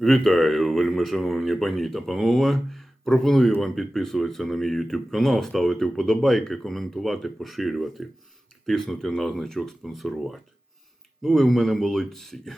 Вітаю, вельми шановні пані та панове. Пропоную вам підписуватися на мій YouTube канал, ставити вподобайки, коментувати, поширювати, тиснути на значок спонсорувати. Ну, ви в мене молодці.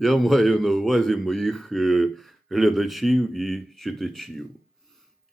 Я маю на увазі моїх е, глядачів і читачів.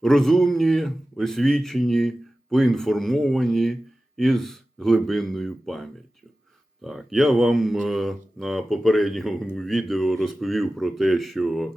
Розумні, освічені, поінформовані і з глибинною пам'яттю. Так, я вам е, на попередньому відео розповів про те, що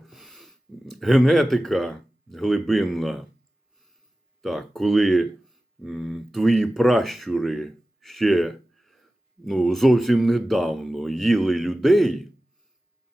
генетика глибинна, так, коли твої пращури ще ну, зовсім недавно їли людей,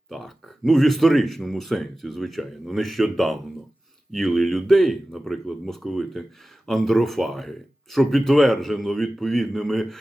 так, ну в історичному сенсі, звичайно, нещодавно їли людей, наприклад, московити андрофаги, що підтверджено відповідними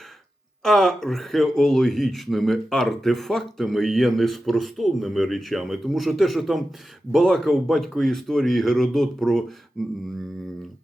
археологічними артефактами є неспростовними речами, тому що те, що там балакав батько історії Геродот про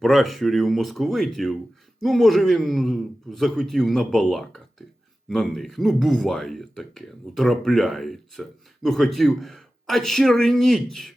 пращурів московитів, ну, може, він захотів набалакати на них. Ну, буває таке, ну, трапляється. Ну, хотів очерніть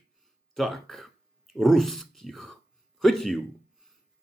так, русських. Хотів.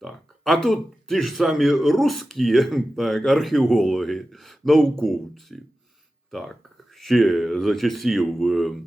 Так. А тут ті ж самі русські так, археологи, науковці, так, ще за часів е,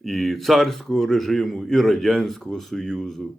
і царського режиму, і Радянського Союзу.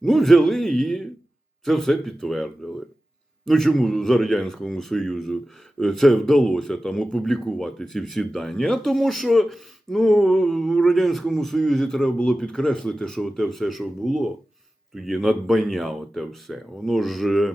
Ну, взяли і це все підтвердили. Ну, чому за Радянському Союзу е, це вдалося там опублікувати ці всі дані? А тому, що ну, в Радянському Союзі треба було підкреслити, що те все, що було, тоді надбання, оте все, воно ж е,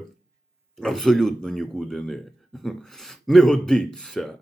абсолютно нікуди не, не годиться.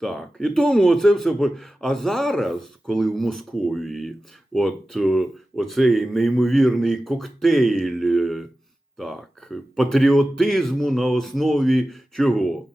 Так. І тому це все. А зараз, коли в Московії, от е, оцей неймовірний коктейль е, так, патріотизму на основі чого?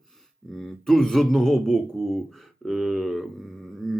Тут з одного боку е,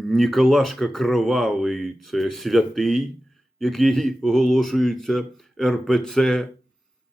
Ніколашка Кровавий це святий, який оголошується РПЦ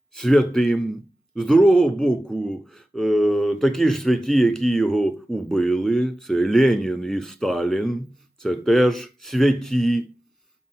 святим. З другого боку, е, такі ж святі, які його убили, це Ленін і Сталін, це теж святі.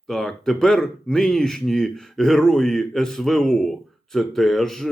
Так, тепер нинішні герої СВО це теж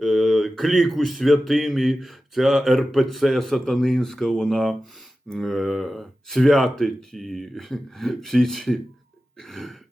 е, кліку святими, ця РПЦ сатанинська, вона е, святить і всі ці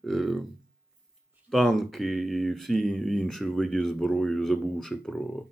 е, танки і всі інші види зброї, забувши про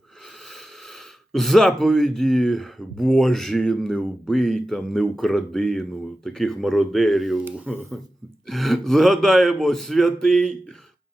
заповіді Божі, не вбий там, не укради, ну, таких мародерів. Згадаємо святий,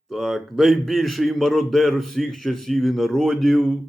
так, найбільший мародер всіх часів і народів.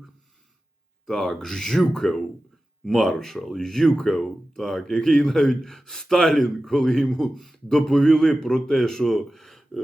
Так, Жюков, маршал, Жюков, так, який навіть Сталін, коли йому доповіли про те, що е,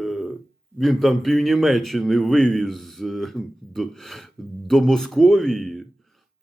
він там півнімеччини вивіз е, до, до Московії,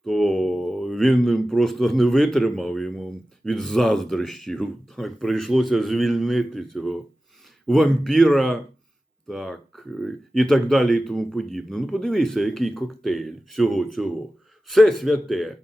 то він просто не витримав йому від заздрощів. Так, прийшлося звільнити цього вампіра, так, і так далі, і тому подібне. Ну, подивися, який коктейль всього цього. Все святе.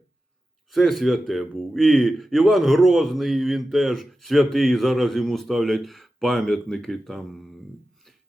Все святе був. І Іван Грозний, він теж святий, зараз йому ставлять пам'ятники там.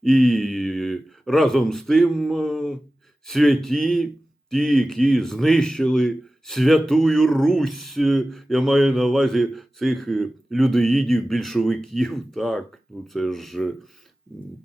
І разом з тим е, святі, ті, які знищили святую Русь. Е, Я маю на увазі цих е, людоїдів, більшовиків. Так, ну це ж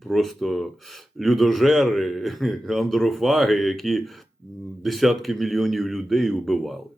просто людожери, андрофаги, які десятки мільйонів людей вбивали.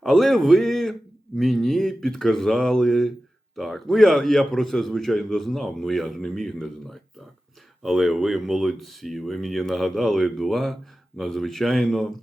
Але ви мені підказали так. Ну, я, я про це, звичайно, знав, ну я ж не міг не знати так. Але ви молодці. Ви мені нагадали два надзвичайно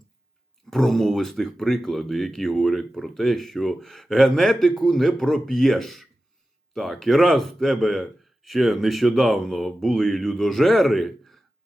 промовистих приклади, які говорять про те, що генетику не проп'єш. Так, і раз в тебе ще нещодавно були людожери,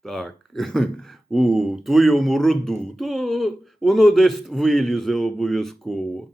так, у твоєму роду, то воно десь вилізе обов'язково.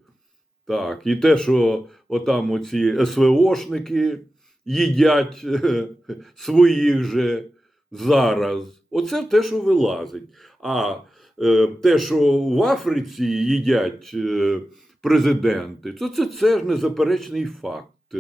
Так, і те, що отам оці СВОшники їдять своїх же зараз, оце те, що вилазить. А е, те, що в Африці їдять е, президенти, то це, це ж незаперечний факт.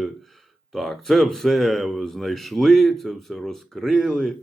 Так, це все знайшли, це все розкрили.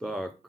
Так.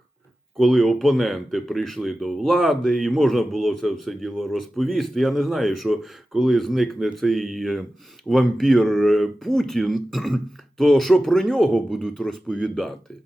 Коли опоненти прийшли до влади, і можна було це все діло розповісти. Я не знаю, що коли зникне цей е, вампір е, Путін, то що про нього будуть розповідати?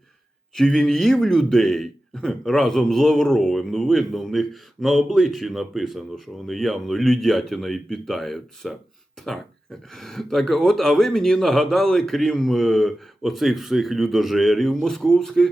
Чи він їв людей разом з Лавровим? Ну, видно, в них на обличчі написано, що вони явно людятина і питаються. Так. Так, от, а ви мені нагадали, крім е, оцих всіх людожерів московських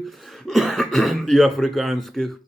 і африканських,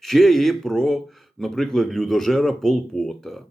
ще і про, наприклад, людожера Полпота.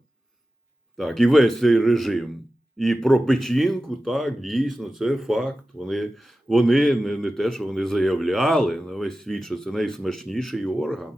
Так, і весь цей режим. І про печінку, так, дійсно, це факт. Вони, вони не, не те, що вони заявляли на весь світ, що це найсмачніший орган.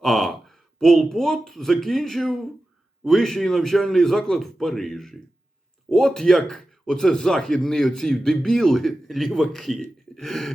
А Полпот закінчив вищий навчальний заклад в Парижі. От як оце західні оці дебіли, ліваки,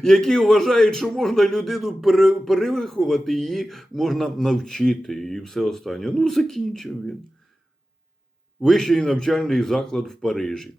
які вважають, що можна людину перевиховати, її можна навчити і все останнє. Ну, закінчив він. Вищий навчальний заклад в Парижі.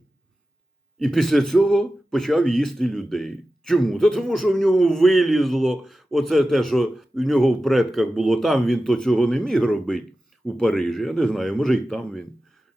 І після цього почав їсти людей. Чому? Та тому, що в нього вилізло оце те, що в нього в предках було. Там він то цього не міг робити у Парижі. Я не знаю, може, і там він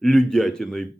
людятиной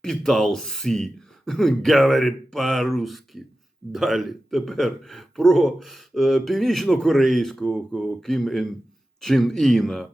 питался, говорить по-русски. Далі, тепер про е, північно-корейського Кім Ін Чин Іна.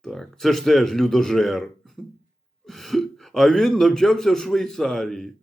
Так, це ж теж людожер. А він навчався в Швейцарії.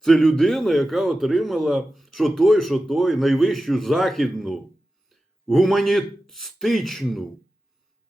Це людина, яка отримала що той, що той, найвищу західну, гуманістичну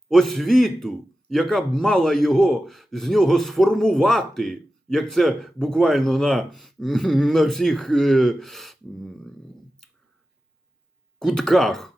освіту, яка б мала його з нього сформувати, як це буквально на, на всіх е, кутках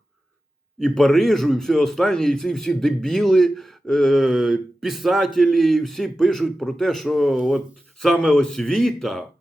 і Парижу, і все останнє, і ці всі дебіли, е, писателі, всі пишуть про те, що от саме освіта,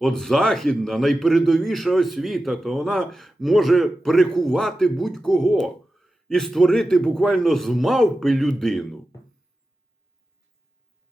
от західна, найпередовіша освіта, то вона може перекувати будь-кого і створити буквально з мавпи людину.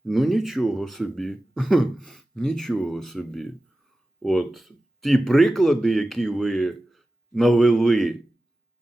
Ну, нічого собі. Нічого собі. От ті приклади, які ви навели,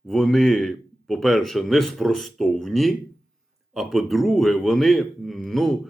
вони, по-перше, неспростовні, а по-друге, вони ну,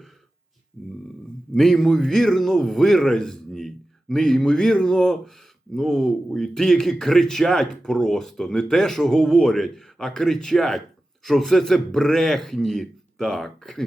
неймовірно виразні, неймовірно, ну, і ті, які кричать просто, не те, що говорять, а кричать, що все це брехні. Так.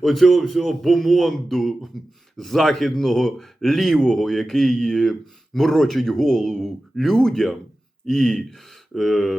Оцього всього бомонду західного лівого, який е, морочить голову людям і е,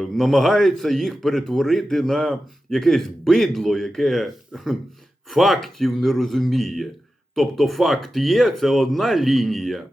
намагається їх перетворити на якесь бидло, яке фактів не розуміє. Тобто факт є, це одна лінія,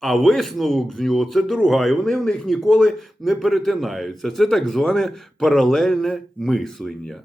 а висновок з нього це друга, і вони в них ніколи не перетинаються. Це так зване паралельне мислення.